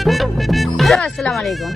আসসালামু আলাইকুম।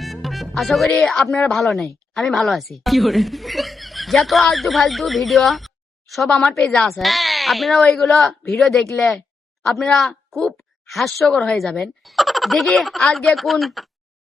আশা করি আপনারা ভালো নেই। আমি ভালো আছি। যত আলতু ফালতু ভিডিও সব আমার পেজে আছে। আপনারা ওইগুলো ভিডিও দেখলে আপনারা খুব হাস্যকর হয়ে যাবেন। দেখি আজকে কোন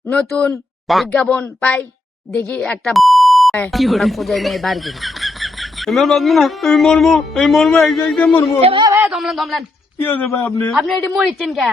নতুন বিজ্ঞাপন পাই। দেখি একটা খুঁজে নিয়ে বার করি। মরবো মরবো মরবো দমলেন দমলেন। কি ভাই আপনি? আপনি এটি মরিচ্ছেন কে?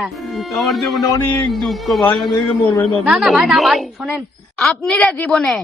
আমার জীবনে অনেক দুঃখ ভাই আমি একদম মরবো না না ভাই না ভাই শোনেন। আপনি রে জীবনে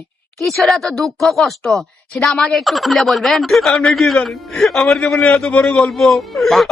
কিসের এত দুঃখ কষ্ট সেটা আমাকে একটু খুলে বলবেন? আপনি কি জানেন? আমার জীবনে এত বড় গল্প।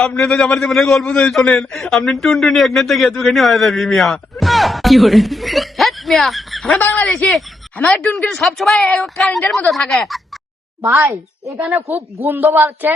আপনি তো আমার জীবনের গল্প তো শোনেন আপনি টুনটুনি এক থেকে এতখানি হয়ে যাবি মিয়া। হেৎ মিয়া আমরা বাংলাদেশি। আমাদের টুনটুন সবসময় কারেন্টের মতো থাকে। ভাই এখানে খুব গন্ধ পাচ্ছে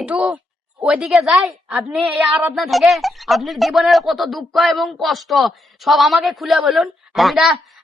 একটু ওইদিকে যাই আপনি এই আরাধনা থেকে আপনার জীবনের কত দুঃখ এবং কষ্ট সব আমাকে খুলে বলুন। আমি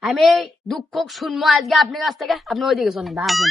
আমি দুঃখ শুনব আজকে আপনার কাছ থেকে। আপনি ওইদিকে শোনেন আসেন।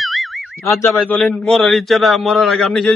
আচ্ছা ভাই চলেন। মরার ইচ্ছাটা মরার আগে আপনি সেই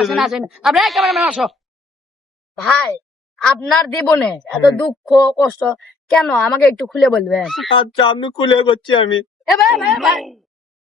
আসেন। আসেন। আপনি ক্যামেরাম্যান আসো। ভাই আপনার জীবনে এত দুঃখ কষ্ট কেন আমাকে একটু খুলে বলবেন? আচ্ছা আমি খুলে করছি আমি। এ ভাই ভাই।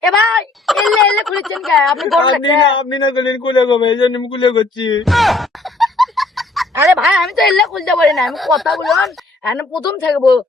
এ ভাই এলে এলে খুলেছেন কে? আপনি বড় আপনি লাগছে। না আপনি না খুলে গবে এই জন্য আমি খুলে করছি আরে ভাই আমি তো এলে খুলতে পারি না আমি কথা বললাম। আমি প্রথম থেকে বল-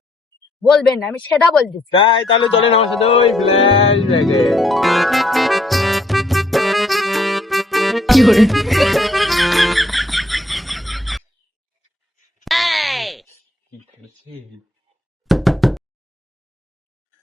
বলবেন আমি সেটা বলতেছি। তাই তাহলে চলেন আমার সাথে ওই ফ্ল্যাশ ব্যাগে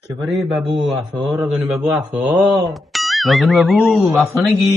কেবারে বাবু আসো রজনী বাবু আসো। রজনী বাবু আসো নাকি?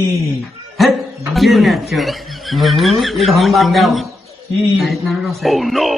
কি মনে আছে বাবু দাও। আছে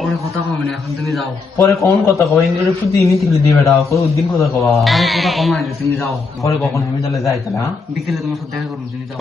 পরে কথা কম তুমি যাও। পরে কোন কথা কই ইংরেজি প্রতি ইনি থেকে দিয়ে বেড়া কই উদ্দিন কথা কবা আরে কথা কমাই দিও তুমি যাও। পরে কখন? আমি তাহলে যাই তাহলে হ্যাঁ? বিকেলে তোমার সাথে দেখা করব তুমি যাও।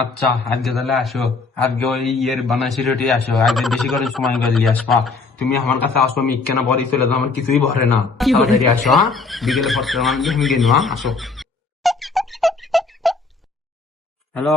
আচ্ছা আজকে তাহলে আসো। আজকে ওই ইয়ের বানাসি রুটি আসো। আজকে বেশি করে সময় করে দিয়ে আসবা। তুমি আমার কাছে আসো আমি কেন বড়ি চলে যাও আমার কিছুই ভরে না। তাড়াতাড়ি আসো হ্যাঁ? বিকেলে ফট করে আমি হ্যাঁ? আসো। হ্যালো?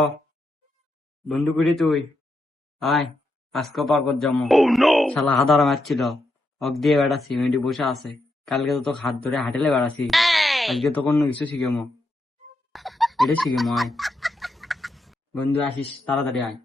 বন্ধু করি তুই? আয় আজকে পার্কত যাব শালা হাদারা মারছিল। অক দিয়ে বেড়াচ্ছি মেয়েটি বসে আছে। কালকে তো তোকে হাত ধরে হাঁটেলে বেড়াচ্ছি। আজকে তো কোনো কিছু শিখেমো। এটা শিখেমো আয়। বন্ধু আসিস তাড়াতাড়ি আয়।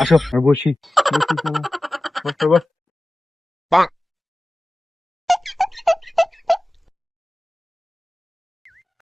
আসো। আমি বসি। বসি চলো। বসো, বস।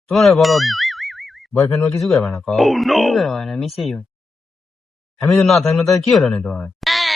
তোমার বলো বয়ফ্রেন্ড কিছু করবে না? কও। না মিশেই আমি তো না থাকলে তাহলে কি হলো না তোমার?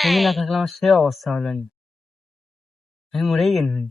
তুমি না থাকলে আমার সে অবস্থা হলো না। আমি মরেই গেলি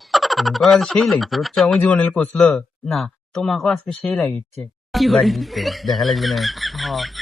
সেই লাগছে হচ্ছে আমি জীবনে করছিল। না তোমাকে আজকে সেই লাগিচ্ছে। দেখা লাগবে না।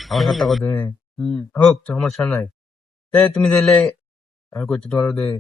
আমার সাথে কথা হোক সমস্যা নাই। তুমি চাইলে আমি করছি তোমার ওদের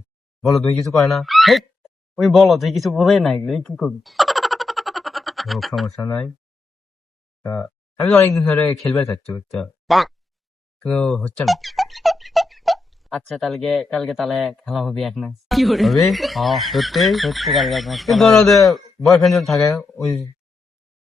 বলো তুমি কিছু করে না? ওই বলো তুই কিছু বোঝাই নাই কি করবি? সমস্যা নাই। তা আমি তো অনেকদিন ধরে খেলবে চাচ্ছি বুঝছ? কিন্তু হচ্ছে না। আচ্ছা কালকে কালকে তাহলে খেলা হবে এক ম্যাচ। হবে? হ্যাঁ সত্যি? সত্যি কালকে এক ম্যাচ বয়ফ্রেন্ড থাকে ওই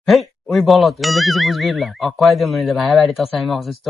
হেই ওই বলো তুই এলে কিছু বুঝবি না। ও কয় দেবো যে ভাই বাড়িতে আছে আমি অসুস্থ।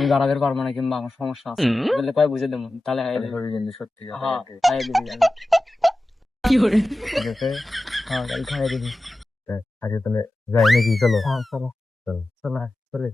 আমি বাড়াবের পারব না কিংবা আমার সমস্যা আছে। বলে কয় বুঝে দেবো? তাহলে হয়ে যাবে। কিন্তু সত্যি হ্যাঁ খাইয়ে দিবি আমি ঠিক আছে হ্যাঁ কাল খাইয়ে দিবি। আজকে তাহলে যাই নাকি চলো? হ্যাঁ চলো। চলো। চলো চলে।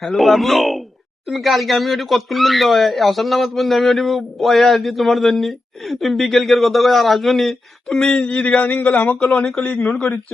হ্যালো বাবু তুমি কালকে আমি ওটি কতক্ষণ বন্ধ আসার নামাজ বন্ধ আমি ওটি বয়ে আছি তোমার জন্য। তুমি বিকেল বিকেলকের কথা কয়ে আর আসবনি তুমি ইদিগানিং গলে আমাকে কলে অনেক কলে ইগনোর করিচ্ছ।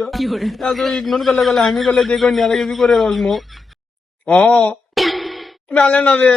ইগনোর করলে গলে আমি গলে কই নিয়ে কিছু করে বসমো ও। তুমি আলে না রে।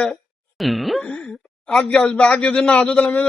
আজকে আসবে আজকে যদি না আসো তাহলে আমি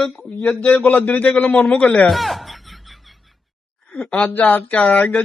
যে গলার দিলে যে গেলে মর্ম করলে আচ্ছা আজকে আজকে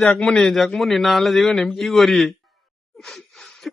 না হলে কি করি?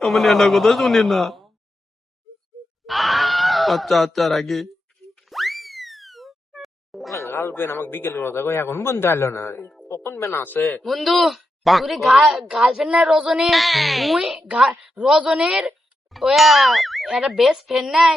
আমার এটা কথা শুনি না। আচ্ছা আচ্ছা রাখি। গার্লফ্রেন্ড আমাকে বিকেলে কথা কই এখন বন্ধু আলো না কখন বেন আছে? বন্ধু তুই গার্লফ্রেন্ড না রজনী মুই রজনীর ওয়া একটা বেস্ট ফ্রেন্ড নাই।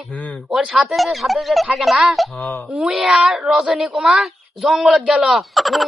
ওর সাথে যে সাথে যে থাকে না হ্যাঁ। মুই আর রজনী কুমা জঙ্গলত গেল।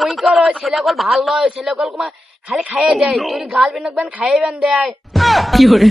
মুই কল ওই ছেলে কল ভালো লয় ছেলে কল তোমার খালি খাইয়ে দেয়। তুই গার্লফ্রেন্ড বেন খাইয়ে বেন দেয়। তুই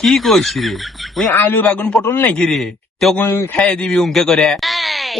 কি কইস রে? ওই আলু বাগুন পটল নাকি রে? তখন খাইয়ে দিবি উমকে করে।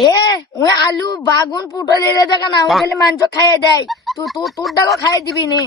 এ ওই আলু বাগুন পুটল এলে দেখা না ওই খালি মাংস খাইয়ে দেয়। তুই তুই তোর ডাকো খাইয়ে দিবি নি।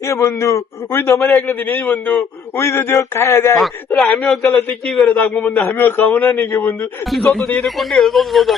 এ বন্ধু ওই তো আমার একটা দিনেই বন্ধু। ওই যদি ও খাইয়া দেয় তাহলে আমিও কালাতে কি করে থাকব বন্ধু? আমিও খাব না নাকি বন্ধু? তত দিয়ে কোন দিকে তত তত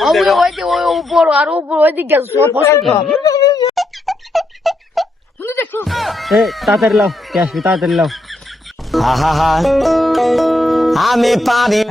ওই যে ওই উপর আর উপর ওই দিকে সব তো তাড়াতাড়ি লাও কে লাও।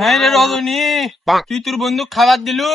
হ্যাঁ রে রজনী তুই তোর বন্ধু খাবার দিলু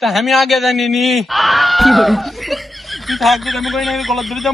তা আমি আগে জানিনি। তুই আমি না আমি গলার দড়িতে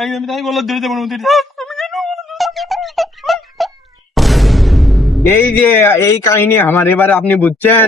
আমি আমি তাই গলার দড়িতে তুই এই যে এই কাহিনী আমার এবারে আপনি বুঝছেন?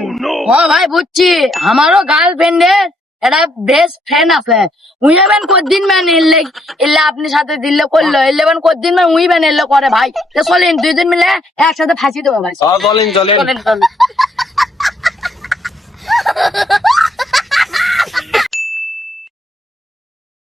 Oh, ও ভাই বুঝছি। আমারও গার্লফ্রেন্ডের এটা বেস্ট ফ্রেন্ড আছে। উই হবেন কদিন মেন মানে এলে এলে আপনি সাথে দিলে করল এলে কত দিন ম্যান উই ম্যান এলে করে ভাই। তো চলেন দিন মিলে একসাথে ফাঁসি দেবো ভাই। চলেন। চলেন চলেন।